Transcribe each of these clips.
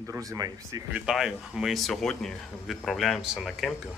Друзі мої, всіх вітаю. Ми сьогодні відправляємося на кемпінг.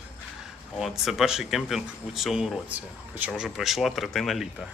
От, це перший кемпінг у цьому році, хоча вже пройшла третина літа.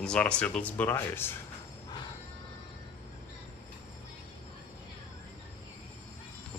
От зараз я тут збираюсь.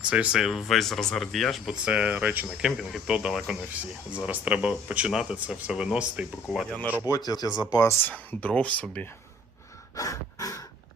Це все весь розгардіяж, бо це речі на кемпінг, і то далеко не всі. Зараз треба починати це все виносити і брукувати. Я на роботі я запас дров собі.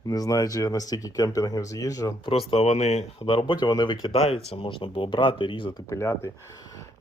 Не знаю, чи я на стільки кемпінгів з'їжджу. Просто вони на роботі вони викидаються, можна було брати, різати, пиляти.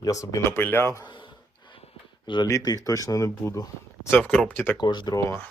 Я собі напиляв. Жаліти їх точно не буду. Це в коробці також дрова.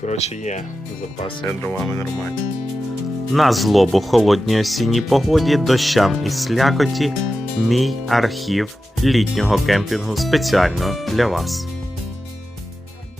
Коротше, є запаси я дровами нормальні. На злобу холодній осінній погоді, дощам і слякоті, мій архів літнього кемпінгу спеціально для вас.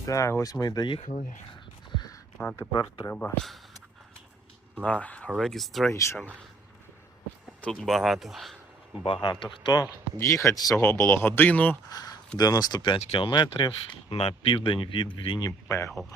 Так, ось ми і доїхали. А тепер треба на registration. Тут багато, багато хто. Їхати всього було годину, 95 кілометрів на південь від Вінніпегу.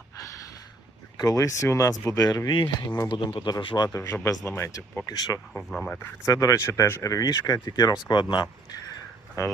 Колись і у нас буде РВ, і ми будемо подорожувати вже без наметів, поки що в наметах. Це, до речі, теж РВшка, тільки розкладна.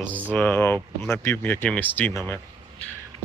З е, напівм'якими стінами.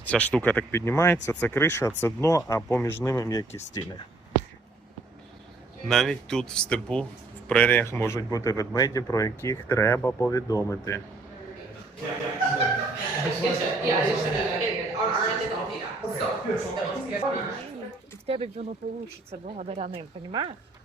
Ця штука так піднімається, це криша, це дно, а поміж ними м'які стіни. Навіть тут в степу, в преріях можуть бути ведмеді, про яких треба повідомити. В тебе воно получится благодаря ним?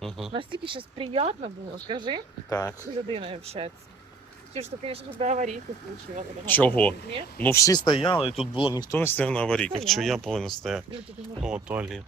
Угу. Настільки щось приємно було, скажи, Так. з людиною общатися. Звісно, включила. Чого? Ні? Ну всі стояли, і тут було ніхто не стояв на аварійках, що я повинен стояти. Я тобі не О, туалет.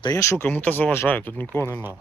Та я що, кому-то заважаю, тут нікого нема.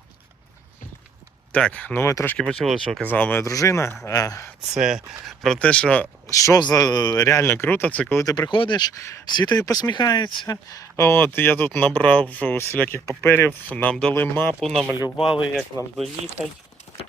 Так, ну ми трошки почули, що казала моя дружина. Це про те, що що за реально круто, це коли ти приходиш, всі тобі посміхаються. От я тут набрав усіляких паперів, нам дали мапу, намалювали, як нам доїхати.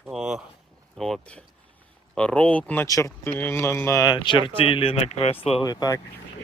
О, от. Роуд на, черти, на, на чертілі накреслили, так.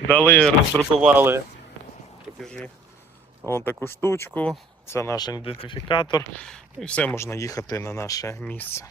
Дали, роздрукували. Покажи. Ось таку штучку. Це наш ідентифікатор. І все можна їхати на наше місце.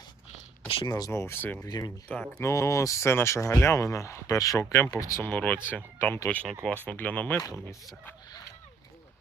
Машина знову все в гівні. Так, ну це наша галявина першого кемпу в цьому році. Там точно класно для намету місце.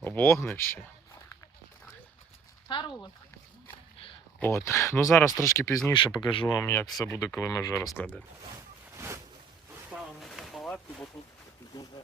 Вогнище. Хорош. От. Ну зараз трошки пізніше покажу вам, як все буде, коли ми вже розкладемо. палатку, бо тут дуже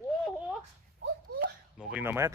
Ого! Новий намет.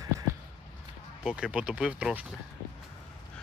Поки потопив трошки.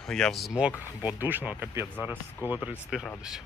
Я взмок, бо душно, капець, зараз коло 30 градусів.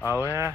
Але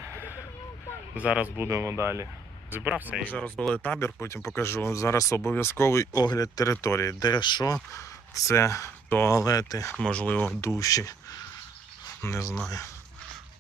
зараз будемо далі. Зібрався. Ми вже розбили табір, потім покажу. Зараз обов'язковий огляд території. Де що? Це туалети, можливо, душі. Не знаю.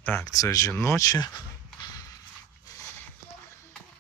Так, це жіночі.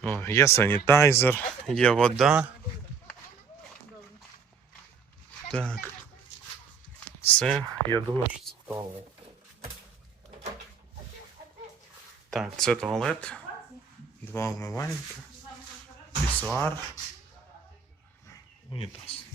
О, є санітайзер, є вода. Так. Це, я думаю, що це туалет. Так, це туалет. Два вмивальника. Пісуар. Унітаз.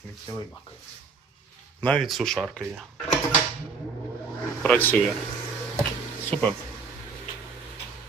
Сміттєвий бак. Навіть сушарка є. Працює. Супер.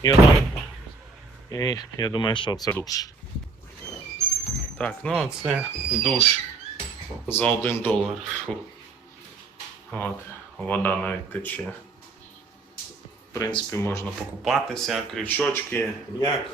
І одно. І я думаю, що це душ. Так, ну а це душ за один долар. Фу. От, вода навіть тече. В принципі, можна покупатися, крючочки, як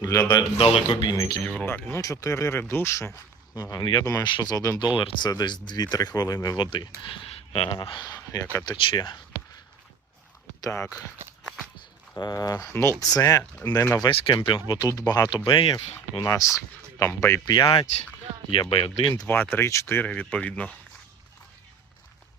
для далекобійників в Європі. Так, ну чотири душі. Я думаю, що за один долар це десь 2-3 хвилини води, яка тече. Так. Е, ну, це не на весь кемпінг, бо тут багато беїв. У нас там бей 5, є бей 1, 2, 3, 4, відповідно.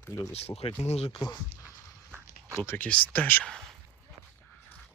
Люди слухають музику. Тут якийсь теж.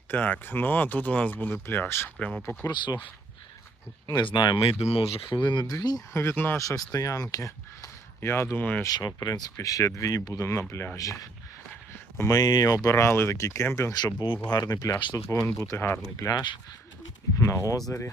Так, ну а тут у нас буде пляж. Прямо по курсу Не знаю, ми йдемо вже хвилини дві від нашої стоянки. Я думаю, що в принципі ще дві будемо на пляжі. Ми обирали такий кемпінг, щоб був гарний пляж. Тут повинен бути гарний пляж на озері.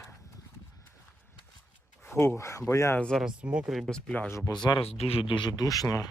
Фу, бо я зараз мокрий без пляжу, бо зараз дуже-дуже душно.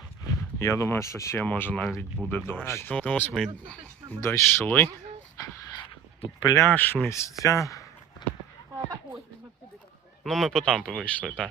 Я думаю, що ще може навіть буде дощ. Так, ну, ось ми дійшли. Тут пляж, місця. Ну, ми по тампи вийшли, так.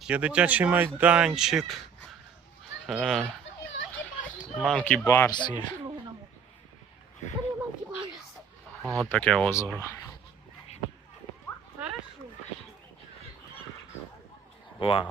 Є дитячий майданчик. Манкі Барс є. От таке озеро. Вау.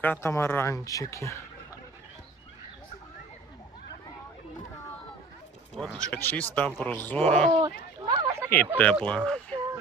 Катамаранчики. Водичка чиста, прозора і тепла.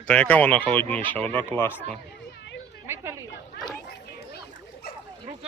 Та яка вона холодніша, вода класна.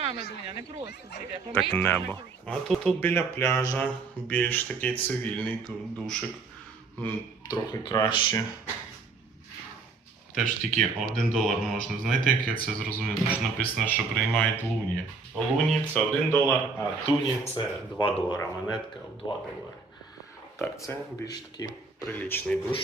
Руками, Дуня, не просто зайде. Так небо. А тут, тут біля пляжа більш такий цивільний душик. Трохи краще. Теж тільки один долар можна. Знаєте, як я це зрозумів? Тут написано, що приймають луні. Луні це один долар, а туні це 2 долара. Монетка в 2 долари. Так, це більш такий приличний душ.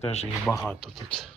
Теж їх багато тут.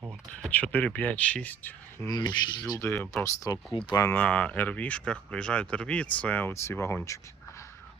От, 4, 5, 6. Ну, Люди просто купа на РВшках. Приїжджають РВ, це оці вагончики.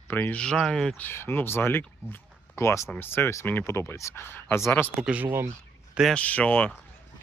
Приїжджають. Ну, взагалі класна місцевість, мені подобається. А зараз покажу вам те, що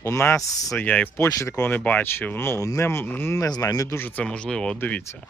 у нас я і в Польщі такого не бачив. Ну, не, не знаю, не дуже це можливо. Дивіться.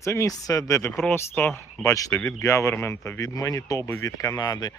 Це місце, де ти просто, бачите, від гавермента, від Манітоби, від Канади.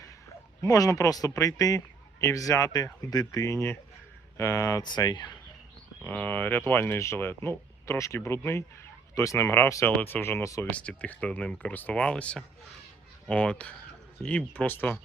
Можна просто прийти і взяти дитині е, цей рятувальний жилет. Ну, трошки брудний, хтось ним грався, але це вже на совісті тих, хто ним користувалися. От. І просто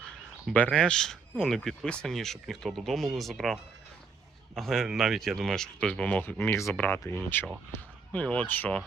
береш, ну не підписані, щоб ніхто додому не забрав. Але навіть я думаю, що хтось би мог, міг забрати і нічого. Ну і от що.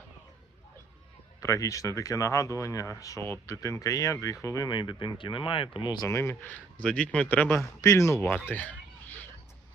Трагічне таке нагадування, що от дитинка є, дві хвилини і дитинки немає, тому за ними, за дітьми треба пільнувати.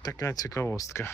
Така цікавостка.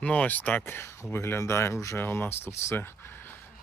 Ну, ось так виглядає вже у нас тут все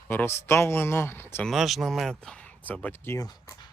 розставлено. Це наш намет, це батьків.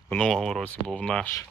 В минулому році був наш.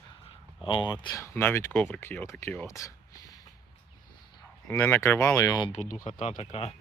От навіть коврик є отакий от. Не накривали його, бо духота така.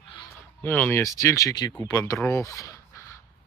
Ну і вон є стільчики, купа дров.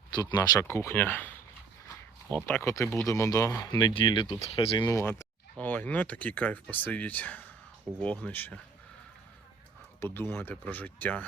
Тут наша кухня. Отак от і будемо до неділі тут хазяйнувати. Ой, ну і такий кайф посидіть у вогнище, подумати про життя,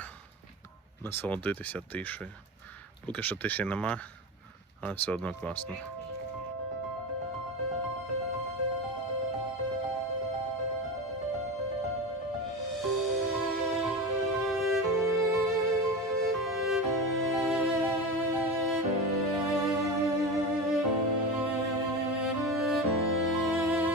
насолодитися тишею. Поки що тиші нема, але все одно класно.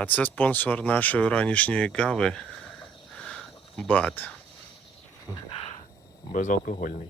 А це спонсор нашої ранішньої кави. Бат. Безалкогольний.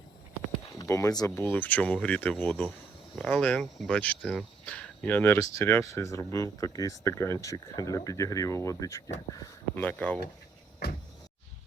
Бо ми забули в чому гріти воду. Але, бачите, я не розтірявся і зробив такий стаканчик для підігріву водички на каву.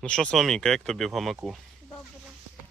Ну що, Соломійка, як тобі в гамаку? Добре,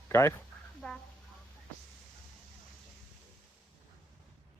Кайф? да.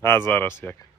А зараз як?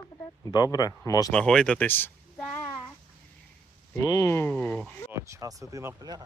Добре, Добре? Можна гойдатись? да. У. Час іти на пляж.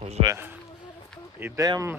Ну, Йдемо.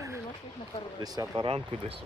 10 ранку десь.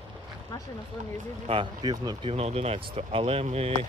Наші на своєму. А, пів на, пів на 11. Але ми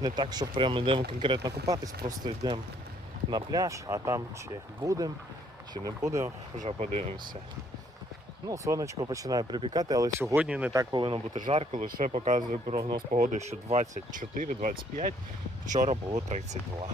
не так, що прямо йдемо конкретно купатись, просто йдемо на пляж, а там чи будемо, чи не будемо, вже подивимося. Ну, сонечко починає припікати, але сьогодні не так повинно бути жарко, лише показує прогноз погоди, що 24-25, вчора було 32.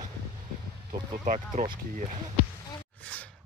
Тобто так трошки є.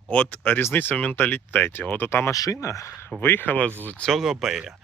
От різниця в менталітеті. От та машина виїхала з цього бея,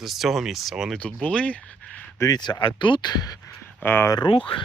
з цього місця. Вони тут були. Дивіться, а тут рух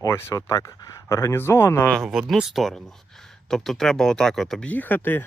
ось отак організовано в одну сторону. Тобто треба отак от об'їхати.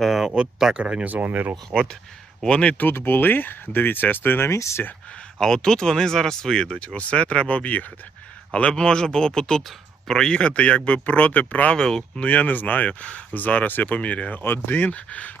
Е, От так організований рух. От вони тут були, дивіться, я стою на місці, а отут вони зараз виїдуть. Усе треба об'їхати. Але б можна було б тут проїхати якби проти правил, ну я не знаю. Зараз я поміряю. Один,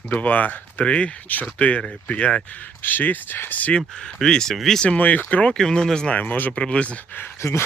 два, три, чотири, п'ять, шість, сім, вісім. Вісім моїх кроків, ну не знаю, може приблизно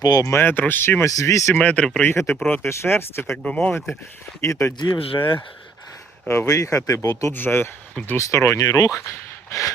по метру з чимось, вісім метрів проїхати проти шерсті, так би мовити, і тоді вже виїхати, бо тут вже двосторонній рух.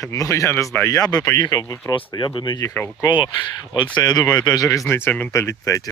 Ну, я не знаю, я би поїхав би просто, я би не їхав коло. Оце, я думаю, теж різниця в менталітеті.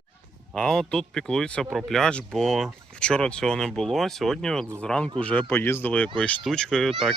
А от тут піклуються про пляж, бо вчора цього не було. Сьогодні от зранку вже поїздили якоюсь штучкою, так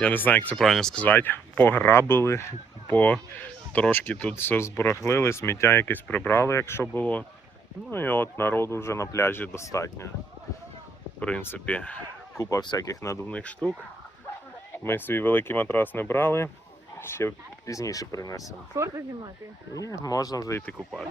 я не знаю, як це правильно сказати. Пограбили, по трошки тут все зборохлили, сміття якесь прибрали, якщо було. Ну і от народу вже на пляжі достатньо. В принципі, купа всяких надувних штук. Ми свій великий матрас не брали, ще пізніше принесемо. Шорти знімати. І можна зайти купати.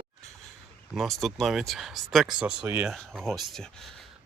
У нас тут навіть з Тексасу є гості.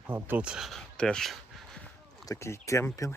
А тут теж такий кемпінг.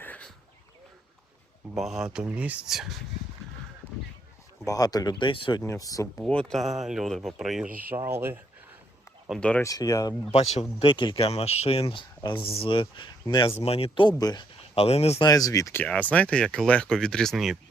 Багато місць. Багато людей сьогодні в субота, люди поприїжджали. До речі, я бачив декілька машин з не з Манітоби, але не знаю звідки. А знаєте, як легко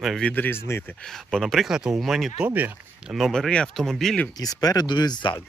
відрізнити? Бо, наприклад, у Манітобі номери автомобілів і спереду, і ззаду.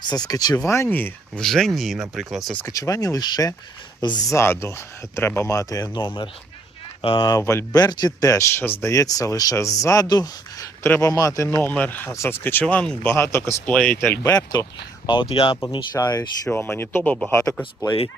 В Саскачевані вже ні, наприклад. В Саскачевані лише ззаду треба мати номер. В Альберті теж, здається, лише ззаду треба мати номер. Саскачеван багато косплеїть Альберту. А от я помічаю, що Манітоба багато косплеїть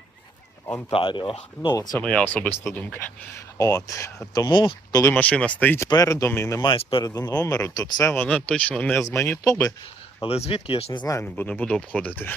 Онтаріо. Ну, це моя особиста думка. От тому, коли машина стоїть передом і немає спереду номеру, то це вона точно не з Манітоби. Але звідки я ж не знаю, не буду, не буду обходити.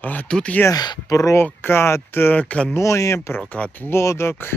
А, тут є прокат е, каної, прокат лодок.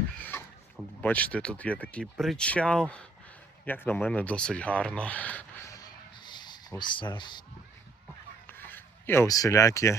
Бачите, тут є такий причал. Як на мене, досить гарно. Усе. Є усілякі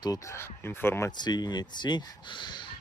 тут інформаційні ці.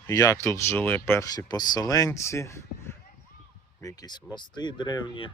Як тут жили перші поселенці. Якісь мости древні.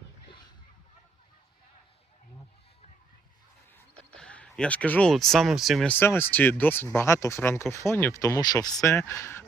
Я ж кажу, от саме в цій місцевості досить багато франкофонів, тому що все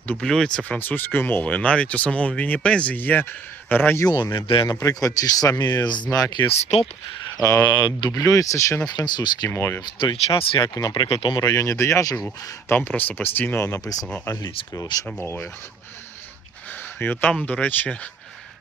дублюється французькою мовою. Навіть у самому Вінніпезі є райони, де, наприклад, ті ж самі знаки СТОП е, дублюються ще на французькій мові. В той час, як, наприклад, в тому районі, де я живу, там просто постійно написано англійською лише мовою. І от там, до речі,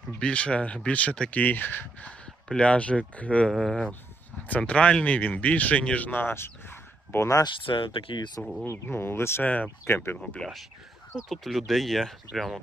більше, більше такий пляжик е, центральний, він більший, ніж наш. Бо наш це такий ну, лише кемпінгу пляж. Ну, тут у людей є прямо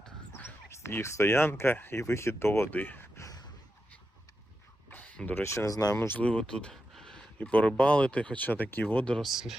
їх стоянка і вихід до води. До речі, не знаю, можливо тут і порибалити, хоча такі водорослі.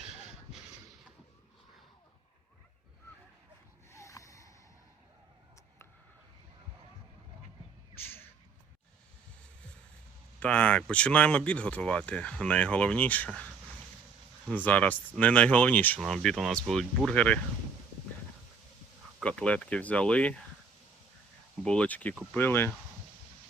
Так, починаємо обід готувати. Найголовніше. Зараз не найголовніше на обід у нас будуть бургери. Котлетки взяли, булочки купили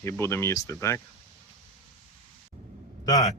і будемо їсти, так? Так,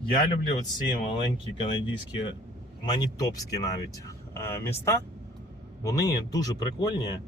я люблю оці маленькі канадські, манітопські навіть е, міста. Вони дуже прикольні.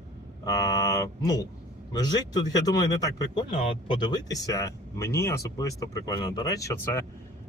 А, ну, жить тут, я думаю, не так прикольно, а от подивитися мені особисто прикольно. До речі, це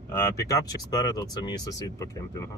е, пікапчик спереду, це мій сусід по кемпінгу.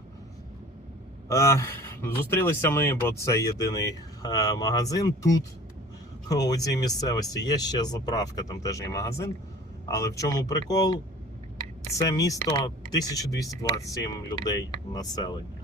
Е, зустрілися ми, бо це єдиний е, магазин тут, у цій місцевості. Є ще заправка, там теж є магазин. Але в чому прикол? Це місто 1227 людей населення.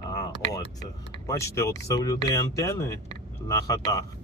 А, от, бачите, от це у людей антени на хатах.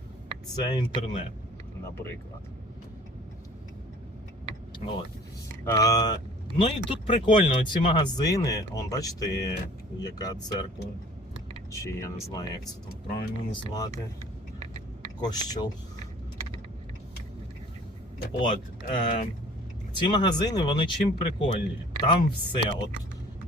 Це інтернет, наприклад. От. А, ну і тут прикольно, ці магазини. Он, бачите, яка церква. Чи я не знаю, як це там правильно назвати. Кощел. От. Е, ці магазини, вони чим прикольні? Там все. От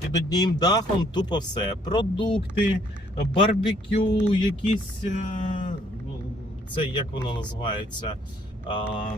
під одним дахом тупо все. Продукти, барбекю, якісь. Е, ну, це як воно називається? А,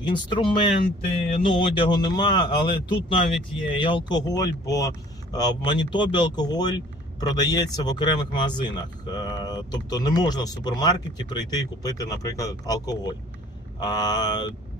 інструменти, ну, одягу нема, але тут навіть є і алкоголь, бо в Манітобі алкоголь продається в окремих магазинах. Е, Тобто не можна в супермаркеті прийти і купити, наприклад, алкоголь.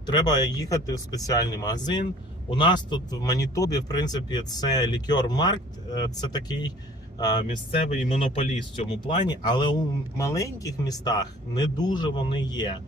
Треба їхати в спеціальний магазин. У нас тут в Манітобі, в принципі, це лікер Маркт, е, це такий е, місцевий монополіст в цьому плані, але у маленьких містах не дуже вони є.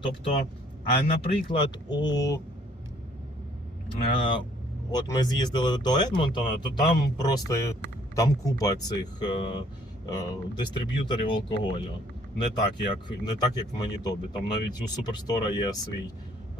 Тобто, а наприклад, у е, от ми з'їздили до Едмонтона, то там просто там купа цих дистриб'юторів алкоголю. Не так, як, не так, як в Манітобі. Там навіть у Суперстора є свій,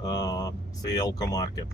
е, свій алкомаркет.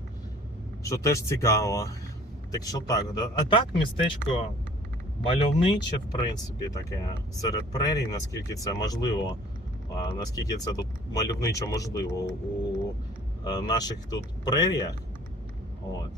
Що теж цікаво. Так що так, а так містечко мальовниче, в принципі, таке серед прерій, наскільки це можливо. Наскільки це тут мальовничо можливо у е, наших тут преріях. От.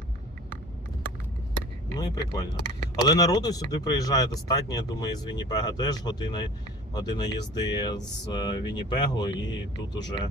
Ну і прикольно. Але народу сюди приїжджає достатньо, я думаю, з Вінніпега теж година, година їзди з е, Вінніпегу, і тут уже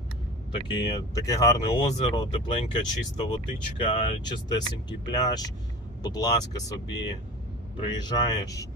таке, таке гарне озеро, тепленька, чиста водичка, чистесенький пляж. Будь ласка, собі приїжджаєш,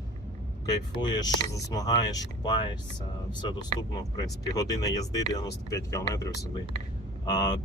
кайфуєш, засмагаєш, купаєшся, все доступно, в принципі, година їзди 95 км сюди. А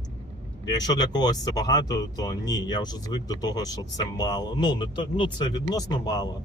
якщо для когось це багато, то ні, я вже звик до того, що це мало. Ну, не то, ну це відносно мало.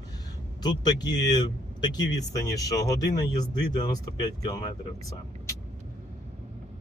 Тут такі, такі відстані, що година їзди 95 км це.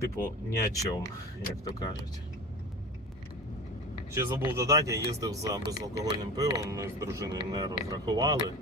Типу, ні о чому, як то кажуть. Ще забув додати, я їздив за безалкогольним пивом, ми з дружиною не розрахували,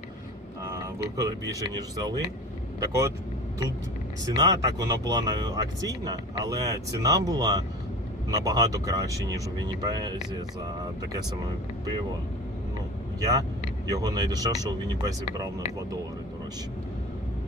а випили більше, ніж взяли. Так от тут ціна, так вона була акційна, але ціна була набагато краще, ніж у Вінніпезі за таке саме пиво. Ну, я його найдешевше у Вінніпезі брав на 2 долари дорожче.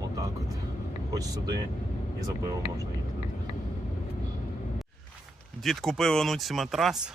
Отак от. Хоч сюди і за пиво можна їздити. Дід купив онуці матрас.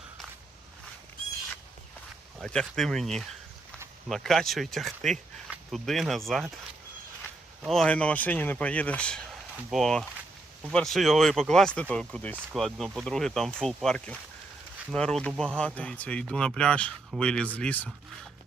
А тягти мені. Накачуй, тягти туди, назад. Ой, на машині не поїдеш, бо, по-перше, його і покласти то кудись складно, по-друге, там фул паркінг. Народу багато. Дивіться, йду на пляж, виліз з лісу.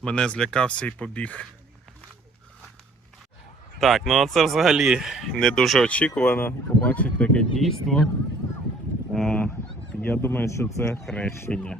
Мене злякався і побіг. Так, ну а це взагалі не дуже очікувано. Побачити таке дійство. Я думаю, що це хрещення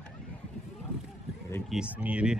в якійсь мірі.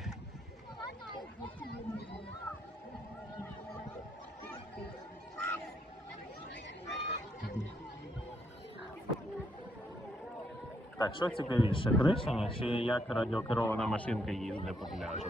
Так, що цікавіше, хрещення чи як радіокерована машинка їздить по пляжу?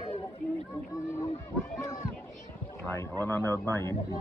Ай, вона не одна їздить.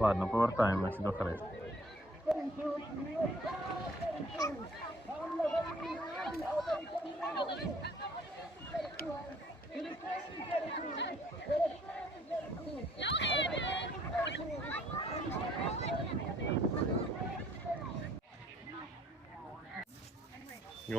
Ладно, повертаємось до хрещення.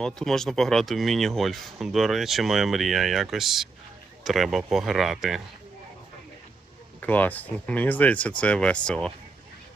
От тут можна пограти в міні-гольф. До речі, моя мрія. Якось треба пограти. Клас. Мені здається, це весело.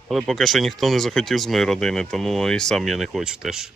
Але поки що ніхто не захотів з моєї родини, тому і сам я не хочу теж.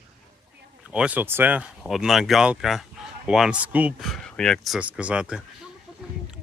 Ось оце одна галка, one scoop, як це сказати.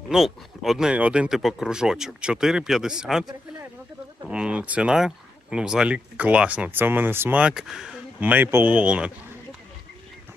Ну, один, один типу кружочок. 4,50. Ціна, ну, взагалі класно. Це в мене смак Maple Walnut.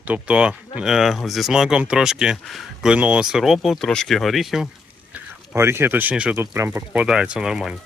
Тобто е, зі смаком трошки кленового сиропу, трошки горіхів. Горіхи, точніше, тут прям попадаються нормально.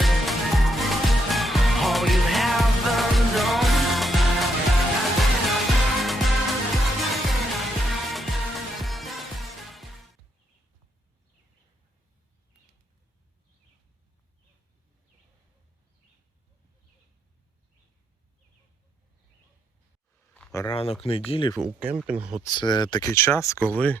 Ранок неділі у кемпінгу це такий час, коли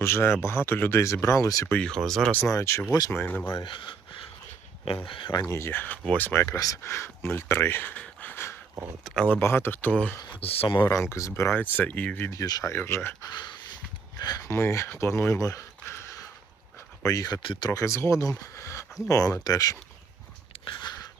вже багато людей зібралось і поїхали. Зараз навіть ще восьмої немає. Е, А ні, є. Восьма якраз 03. От. Але багато хто з самого ранку збирається і від'їжджає вже. Ми плануємо поїхати трохи згодом, ну але теж.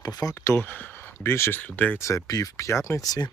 По факту більшість людей це пів п'ятниці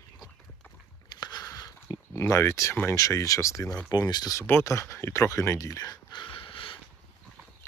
навіть менша її частина, повністю субота і трохи неділі.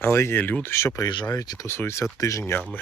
Але є люди, що приїжджають і тусуються тижнями.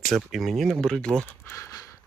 Це б і мені набридло,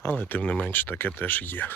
але тим не менш таке теж є.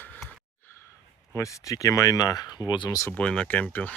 Ось тільки майна возимо з собою на кемпінг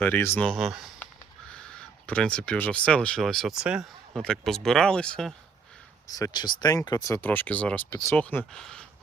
різного. В принципі, вже все лишилось оце. Отак позбиралися. Все чистенько, це трошки зараз підсохне.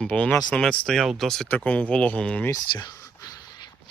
Бо у нас намет стояв у досить такому вологому місці.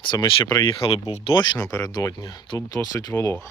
Це ми ще приїхали, був дощ напередодні, тут досить волого.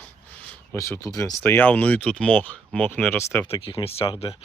Ось тут він стояв, ну і тут мох. Мох не росте в таких місцях, де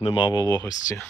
нема вологості.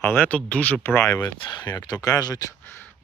Але тут дуже private, як то кажуть.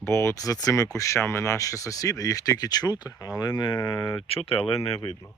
Бо от за цими кущами наші сусіди, їх тільки чути, але не чути, але не видно.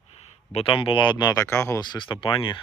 Бо там була одна така голосиста пані,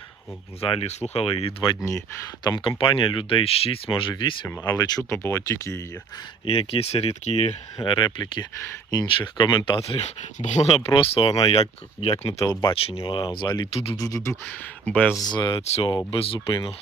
взагалі слухали її два дні. Там компанія людей 6, може 8, але чутно було тільки її. І якісь рідкі репліки інших коментаторів. Бо вона просто вона як, як на телебаченні, вона взагалі ту-ду-ду-ду-ду без е, цього, без зупину.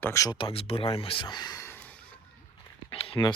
Так що так збираємося.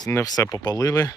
Не, все попалили.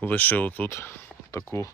Лишили тут таку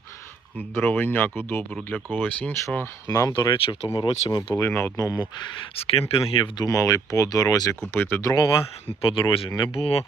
дровиняку добру для когось іншого. Нам, до речі, в тому році ми були на одному з кемпінгів, думали по дорозі купити дрова. По дорозі не було.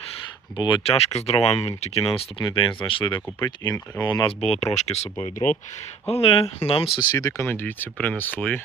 Було тяжко з дровами, тільки на наступний день знайшли де купити. І у нас було трошки з собою дров. Але нам сусіди канадійці принесли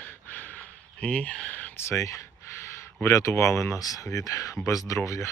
і цей врятували нас від бездров'я.